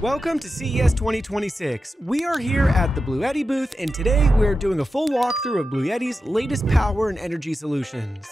Welcome to CES 2026. We are here at the Bluetti booth, and today we're doing a full walkthrough of Bluetti's latest power and energy solutions.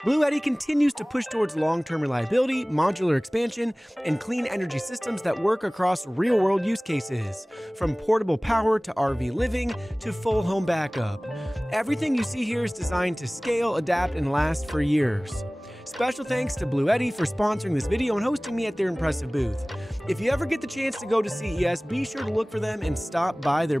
Bluetti continues to push towards long-term reliability, modular expansion, and clean energy systems that work across real-world use cases, from portable power to RV living to full home backup. Everything you see here is designed to scale, adapt, and last for years. Special thanks to Bluetti for sponsoring this video and hosting me at their impressive booth. If you ever get the chance to go to CES, be sure to look for them and stop by their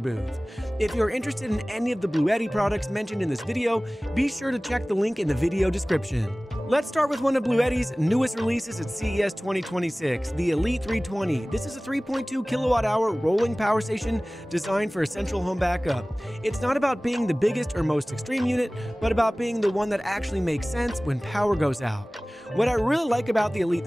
booth. If you're interested in any of the Bluetti products mentioned in this video, be sure to check the link in the video description. Let's start with one of Bluetti's newest releases at CES 2026, the Elite 320. This is a 3.2 kilowatt hour rolling power station designed for essential home backup. It's not about being the biggest or most extreme unit, but about being the one that actually makes sense when power goes out. What I really like about the Elite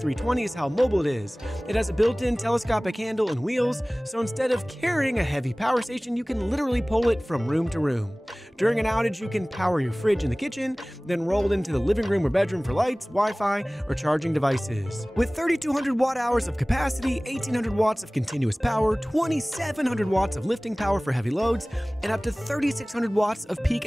320 is how mobile it is. It has a built-in telescopic handle and wheels, so instead of carrying a heavy power station, you can literally pull it from room to room. During an outage, you can power your fridge in the kitchen, then roll into the living room or bedroom for lights, Wi-Fi, or charging devices. With 3200 watt hours of capacity, 1800 watts of continuous power, 2700 watts of lifting power for heavy loads, and up to 3600 watts of peak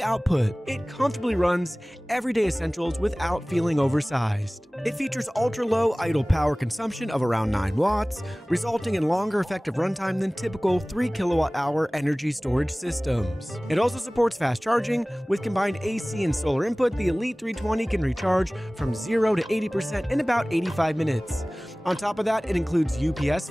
output, it comfortably runs everyday essentials without feeling oversized. It features ultra-low idle power consumption of around 9 watts, resulting in longer effective runtime than typical 3 kilowatt hour energy storage systems. It also supports fast charging. With combined AC and solar input, the Elite 320 can recharge from 0 to 80% in about 85 minutes. On top of that, it includes UPS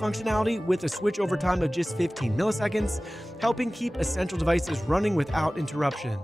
functionality with a switchover time of just 15 milliseconds, helping keep essential devices running without interruption.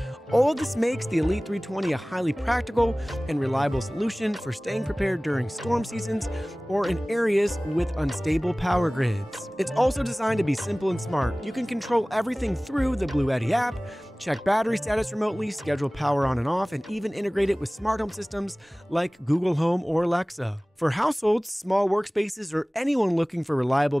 All of this makes the Elite 320 a highly practical and reliable solution for staying prepared during storm seasons or in areas with unstable power grids. It's also designed to be simple and smart. You can control everything through the Bluetti app, check battery status remotely, schedule power on and off, and even integrate it with smart home systems like Google Home or Alexa. For households, small workspaces, or anyone looking for reliable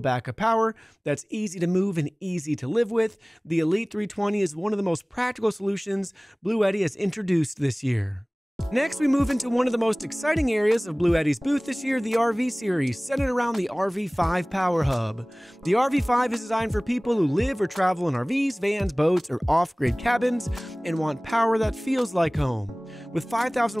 backup power that's easy to move and easy to live with, the Elite 320 is one of the most practical solutions Bluetti has introduced this year. Next, we move into one of the most exciting areas of Bluetti's booth this year, the RV series, centered around the RV5 Power Hub. The RV5 is designed for people who live or travel in RVs, vans, boats, or off-grid cabins and want power that feels like home. With 5,000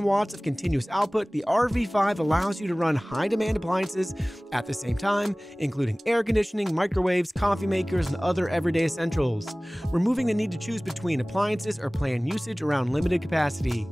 watts of continuous output, the RV5 allows you to run high-demand appliances at the same time, including air conditioning, microwaves, coffee makers, and other everyday essentials, removing the need to choose between appliances or plan usage around limited capacity.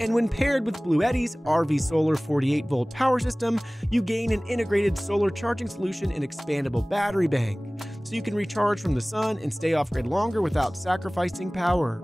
And when paired with Bluetti's RV Solar 48 volt power system, you gain an integrated solar charging solution and expandable battery bank, so you can recharge from the sun and stay off grid longer without sacrificing power.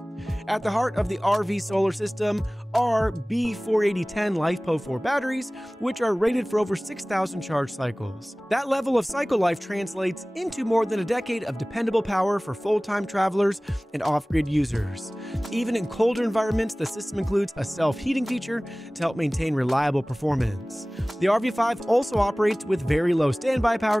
At the heart of the RV solar system are B48010 LiFePO4 batteries, which are rated for over 6,000 charge cycles. That level of cycle life translates into more than a decade of dependable power for full-time travelers and off-grid users. Even in colder environments, the system includes a self-heating feature to help maintain reliable performance. The RV5 also operates with very low standby power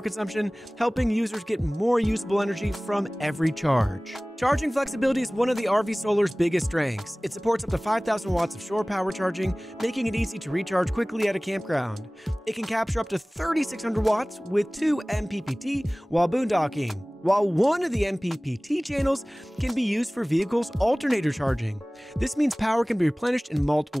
consumption, helping users get more usable energy from every charge. Charging flexibility is one of the RV Solar's biggest strengths. It supports up to 5,000 watts of shore power charging, making it easy to recharge quickly at a campground. It can capture up to 3,600 watts with two MPPT while boondocking, while one of the MPPT channels can be used for vehicles alternator charging. This means power can be replenished in multiple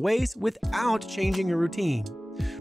ways without changing your routine.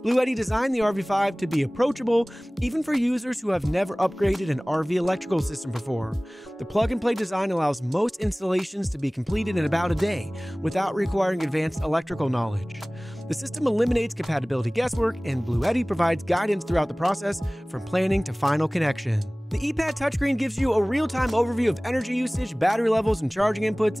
Bluetti designed the RV5 to be approachable even for users who have never upgraded an RV electrical system before. The plug-and-play design allows most installations to be completed in about a day without requiring advanced electrical knowledge. The system eliminates compatibility guesswork, and Bluetti provides guidance throughout the process from planning to final connection. The ePad touchscreen gives you a real-time overview of energy usage, battery levels, and charging inputs,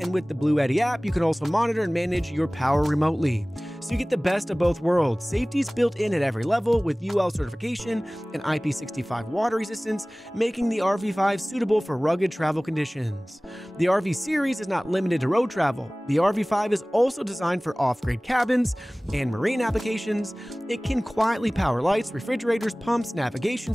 and with the Bluetti app, you can also monitor and manage your power remotely so you get the best of both worlds. Safety is built in at every level with UL certification and IP65 water resistance, making the RV5 suitable for rugged travel conditions. The RV series is not limited to road travel. The RV5 is also designed for off-grid cabins and marine applications. It can quietly power lights, refrigerators, pumps, navigation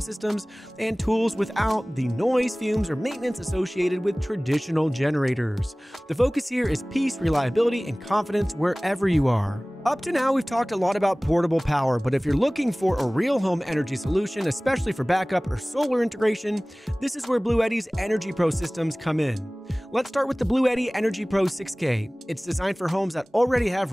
systems, and tools without the noise, fumes, or maintenance associated with traditional generators. The focus here is peace, reliability, and confidence wherever you are. Up to now, we've talked a lot about portable power, but if you're looking for a real home energy solution, especially for backup or solar integration, this is where Bluetti's Energy Pro systems come in. Let's start with the Bluetti Energy Pro 6K. It's designed for homes that already have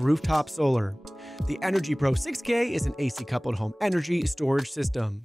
rooftop solar. The Energy Pro 6K is an AC coupled home energy storage system.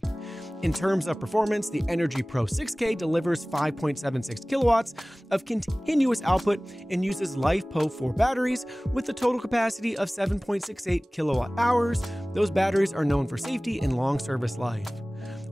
In terms of performance, the Energy Pro 6K delivers 5.76 kilowatts of continuous output and uses LiFePO 4 batteries with a total capacity of 7.68 kilowatt hours. Those batteries are known for safety and long service life.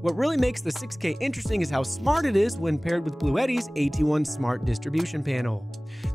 What really makes the 6K interesting is how smart it is when paired with Bluetti's AT1 Smart Distribution Panel.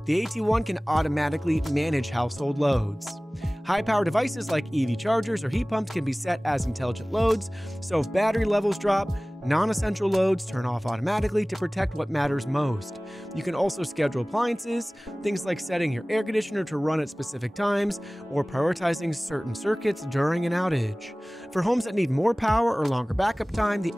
The AT1 can automatically manage household loads. High power devices like EV chargers or heat pumps can be set as intelligent loads, so if battery levels drop, Non essential loads turn off automatically to protect what matters most. You can also schedule appliances, things like setting your air conditioner to run at specific times or prioritizing certain circuits during an outage. For homes that need more power or longer backup time, the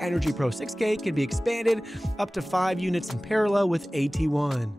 Energy Pro 6K can be expanded up to 5 units in parallel with AT1.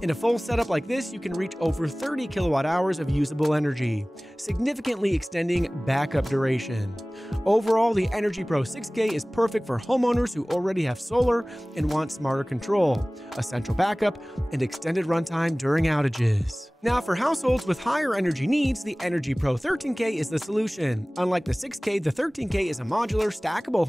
In a full setup like this, you can reach over 30 kilowatt hours of usable energy, significantly extending backup duration. Overall, the Energy Pro 6K is perfect for home homeowners who already have solar and want smarter control, a central backup, and extended runtime during outages. Now, for households with higher energy needs, the Energy Pro 13K is the solution. Unlike the 6K, the 13K is a modular, stackable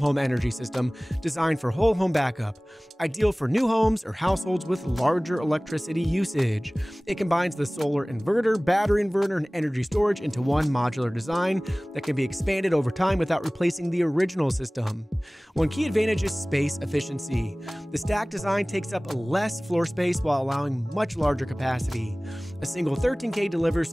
home energy system designed for whole home backup, ideal for new homes or households with larger electricity usage. It combines the solar inverter, battery inverter, and energy storage into one modular design that can be expanded over time without replacing the original system. One key advantage advantage is space efficiency. The stack design takes up less floor space while allowing much larger capacity. A single 13K delivers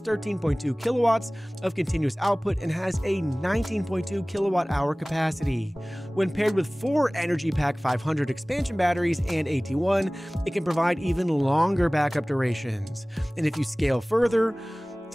13.2 kilowatts of continuous output and has a 19.2 kilowatt hour capacity. When paired with four Energy Pack 500 expansion batteries and AT1, it can provide even longer backup durations. And if you scale further,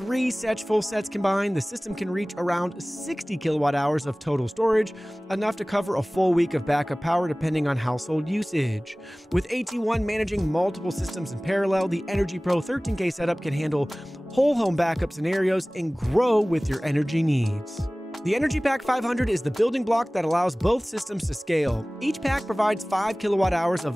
three such full sets combined, the system can reach around 60 kilowatt hours of total storage, enough to cover a full week of backup power depending on household usage. With AT1 managing multiple systems in parallel, the Energy Pro 13K setup can handle whole home backup scenarios and grow with your energy needs. The Energy Pack 500 is the building block that allows both systems to scale. Each pack provides 5 kilowatt hours of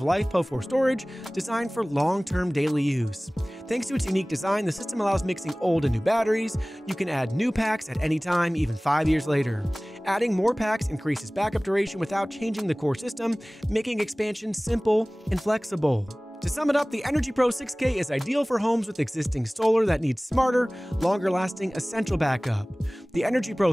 LiFePO 4 storage designed for long-term daily use. Thanks to its unique design, the system allows mixing old and new batteries. You can add new packs at any time, even 5 years later. Adding more packs increases backup duration without changing the core system, making expansion simple and flexible. To sum it up, the Energy Pro 6K is ideal for homes with existing solar that needs smarter, longer lasting essential backup. The Energy Pro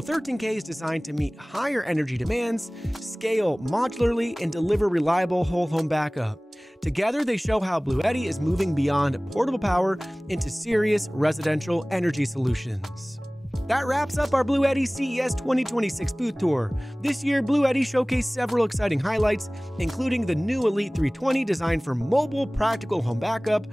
13K is designed to meet higher energy demands, scale modularly, and deliver reliable whole home backup. Together, they show how Bluetti is moving beyond portable power into serious residential energy solutions. That wraps up our Bluetti CES 2026 booth tour. This year, Bluetti showcased several exciting highlights, including the new Elite 320 designed for mobile practical home backup,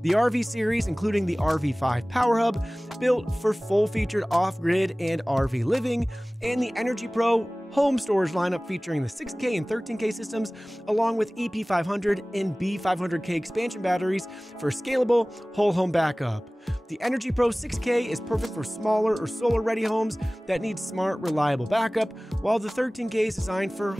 the RV series including the RV5 Power Hub, built for full-featured off-grid and RV living, and the Energy Pro home storage lineup featuring the 6K and 13K systems, along with EP500 and B500K expansion batteries for scalable whole home backup. The Energy Pro 6K is perfect for smaller or solar ready homes that need smart, reliable backup, while the 13K is designed for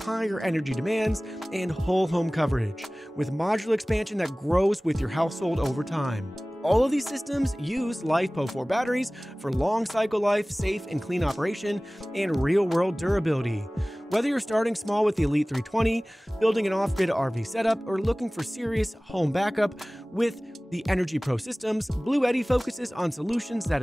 higher energy demands and whole home coverage, with modular expansion that grows with your household over time. All of these systems use LiFePO 4 batteries for long cycle life, safe and clean operation, and real world durability. Whether you're starting small with the Elite 320, building an off grid RV setup, or looking for serious home backup with the Energy Pro systems, Bluetti focuses on solutions that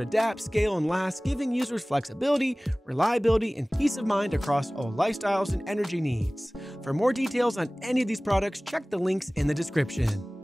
adapt, scale, and last, giving users flexibility, reliability, and peace of mind across all lifestyles and energy needs. For more details on any of these products, check the links in the description.